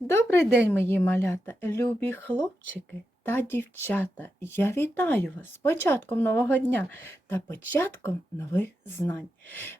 Добрий день, мої малята, любі хлопчики та дівчата. Я вітаю вас з початком нового дня та початком нових знань.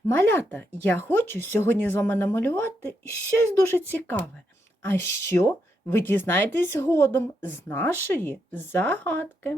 Малята, я хочу сьогодні з вами намалювати щось дуже цікаве. А що ви дізнаєтесь згодом з нашої загадки?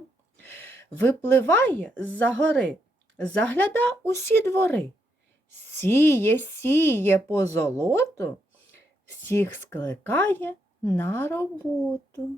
Випливає з-за гори, загляда усі двори, сіє, сіє по золоту всіх скликає на роботу,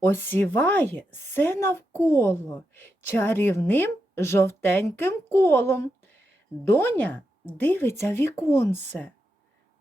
осіває все навколо чарівним жовтеньким колом. Доня дивиться віконце.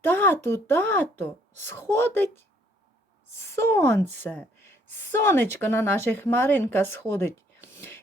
Тату, тату, сходить сонце. Сонечко на наших хмаринках сходить.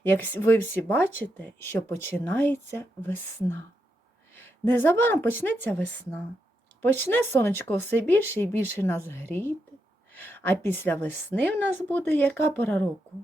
Як ви всі бачите, що починається весна. Незабаром почнеться весна. Почне сонечко все більше і більше нас гріти, а після весни в нас буде яка пора року?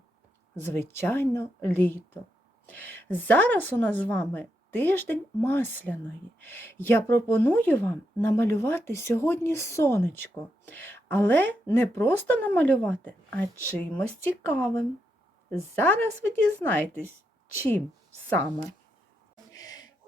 Звичайно, літо. Зараз у нас з вами тиждень масляної. Я пропоную вам намалювати сьогодні сонечко, але не просто намалювати, а чимось цікавим. Зараз ви дізнаєтесь, чим саме.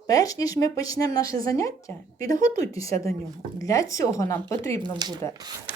Перш ніж ми почнемо наше заняття, підготуйтеся до нього. Для цього нам потрібно буде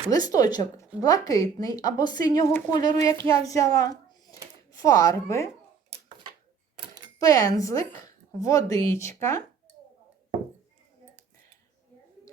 листочок блакитний або синього кольору, як я взяла, фарби, пензлик, водичка.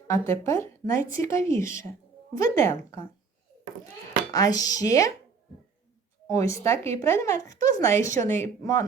А тепер найцікавіше виделка. А ще ось такий предмет. Хто знає, що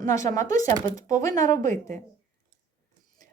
наша матуся повинна робити?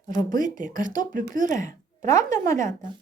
Робити картоплю пюре. Правда, малята?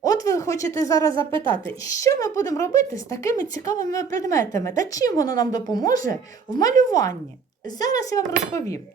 От ви хочете зараз запитати, що ми будемо робити з такими цікавими предметами та чим воно нам допоможе в малюванні? Зараз я вам розповім.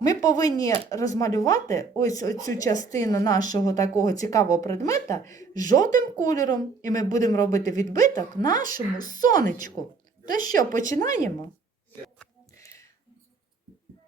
Ми повинні розмалювати ось цю частину нашого такого цікавого предмета жовтим кольором, і ми будемо робити відбиток нашому сонечку. То що, починаємо?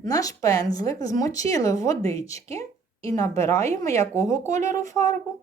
Наш пензлик змочили в водички і набираємо якого кольору фарбу?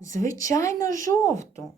Звичайно, жовту.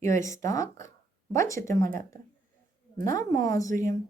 І ось так, бачите, малята, намазуємо.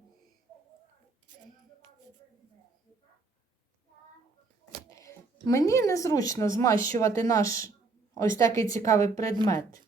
Мені незручно змащувати наш ось такий цікавий предмет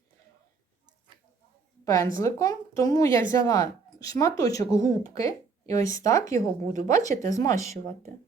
пензликом, тому я взяла шматочок губки. І ось так його буду, бачите, змащувати.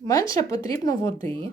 Менше потрібно води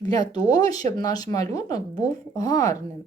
для того, щоб наш малюнок був гарним.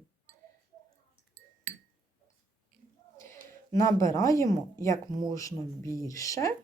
Набираємо як можна більше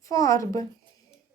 фарби,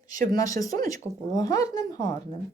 щоб наше сонечко було гарним-гарним.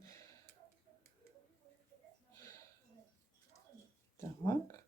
Так.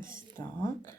Ось так.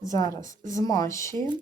Зараз змащуємо.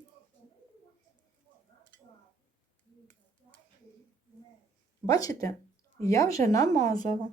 Бачите, я вже намазала.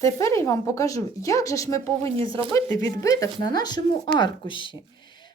Тепер я вам покажу, як же ж ми повинні зробити відбиток на нашому аркуші.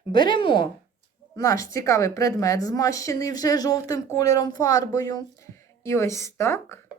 Беремо наш цікавий предмет, змащений вже жовтим кольором фарбою. І ось так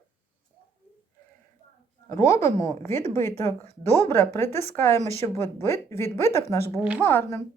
робимо відбиток. Добре притискаємо, щоб відбиток наш був гарним.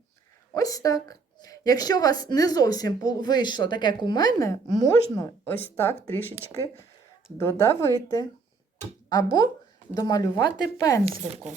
Ось так. Якщо у вас не зовсім вийшло так, як у мене, можна ось так трішечки додавити. Або домалювати пензликом.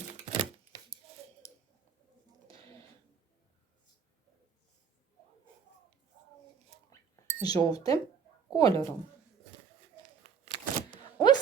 Жовтим кольором.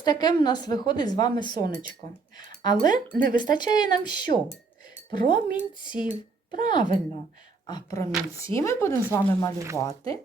Ось таке в нас виходить з вами сонечко. Але не вистачає нам що? Промінців. Правильно. А промінці ми будемо з вами малювати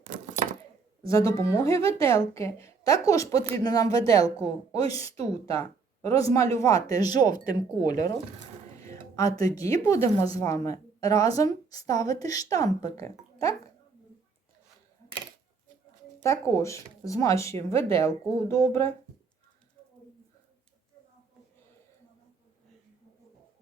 за допомогою виделки. Також потрібно нам виделку ось тут розмалювати жовтим кольором. А тоді будемо з вами разом ставити штампики. Так? Також змащуємо виделку добре.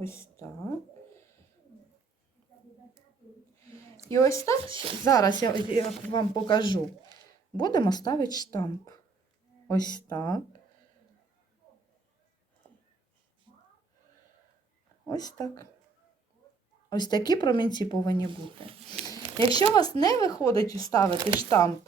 Ось так. І ось так, зараз я, я вам покажу. Будемо ставити штамп. Ось так. Ось так. Ось такі промінці повинні бути. Якщо у вас не виходить ставити штамп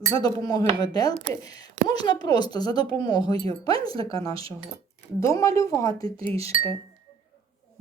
за допомогою виделки, можна просто за допомогою пензлика нашого домалювати трішки,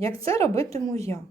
як це робитиму я.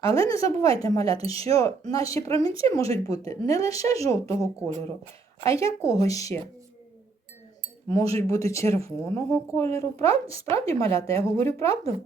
Але не забувайте, маляти, що наші промінці можуть бути не лише жовтого кольору, а якого ще? Можуть бути червоного кольору. Прав... Справді, малята, я говорю правду?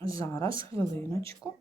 Зараз, хвилиночку.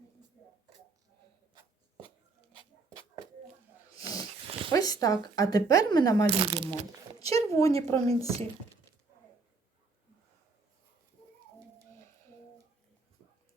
Ось так. А тепер ми намалюємо червоні промінці.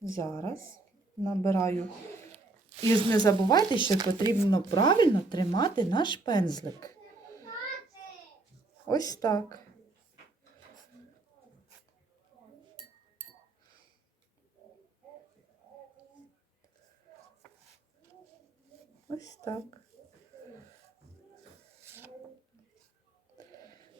Зараз набираю. І не забувайте, що потрібно правильно тримати наш пензлик. Ось так. Ось так.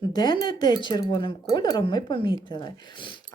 Де-не-де червоним кольором ми помітили.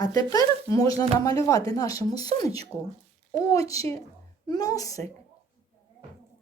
А тепер можна намалювати нашому сонечку очі, носик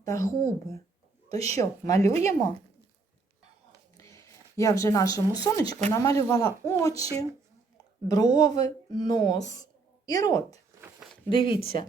та губи. То що, малюємо? Я вже нашому сонечку намалювала очі, брови, нос і рот. Дивіться,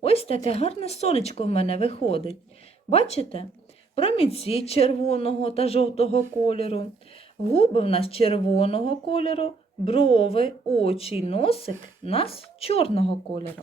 ось таке гарне сонечко в мене виходить. Бачите? Промінці червоного та жовтого кольору. Губи в нас червоного кольору, брови, очі, носик нас чорного кольору.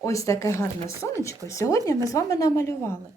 Ось таке гарне сонечко сьогодні ми з вами намалювали.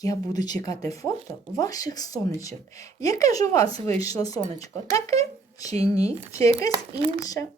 Я буду чекати фото ваших сонечок. Яке ж у вас вийшло сонечко? Таке чи ні? Чи якесь інше?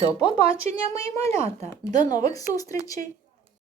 До побачення, мої малята! До нових зустрічей!